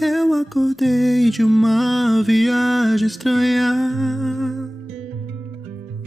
Eu acordei de uma viagem estranha.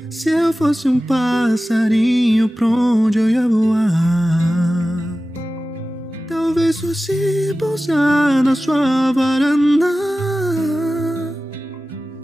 Se eu fosse um passarinho, pra onde eu ia voar? Talvez fosse pousar na sua varanda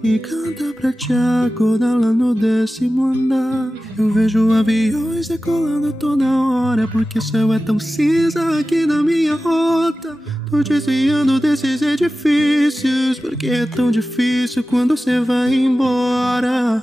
e canta pra te acordar lá no décimo andar. Eu vejo aviões decolando toda hora, porque o céu é tão cinza aqui na minha rota. Tô desviando desses edifícios, porque é tão difícil quando você vai embora.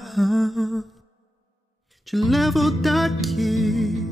Te levo daqui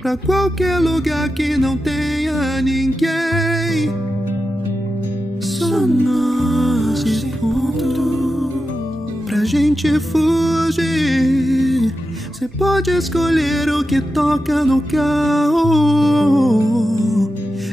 pra qualquer lugar que não tenha ninguém. Gente fugir. Você pode escolher o que toca no carro.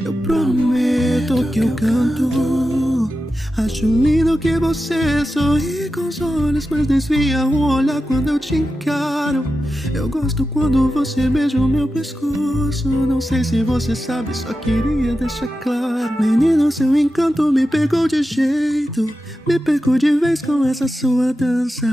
Eu prometo que eu canto. Acho lindo que você sorri com os olhos, mas desvia o olhar quando eu te encaro. Eu gosto quando você beija o meu pescoço. Não sei se você sabe, só queria deixar claro. Menino, seu encanto me pegou de jeito. Me pegou de vez com essa sua dança.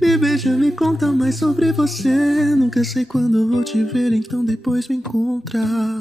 Me beija, me conta mais sobre você. Nunca sei quando vou te ver, então depois me encontrar.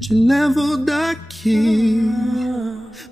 Te levo daqui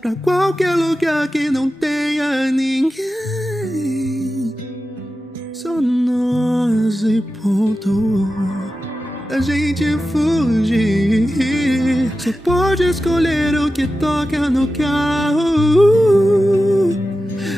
pra qualquer lugar que não tenha e ponto. A gente fugir. Você pode escolher o que toca no carro.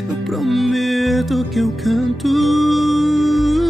Eu prometo que eu canto.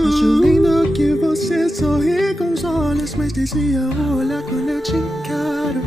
Acho lindo que você sorri com os olhos, mas desvia o olhar quando eu te encaro.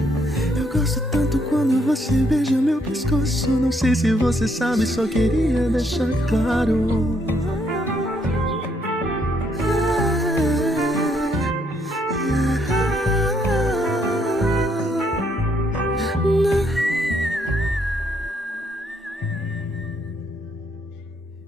Eu gosto tanto quando você beija meu pescoço. Não sei se você sabe, só queria deixar claro.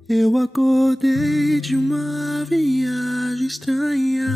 Eu acordei de uma viagem estranha.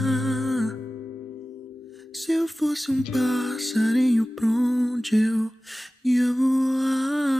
Se eu fosse um passarinho, pra onde eu ia voar?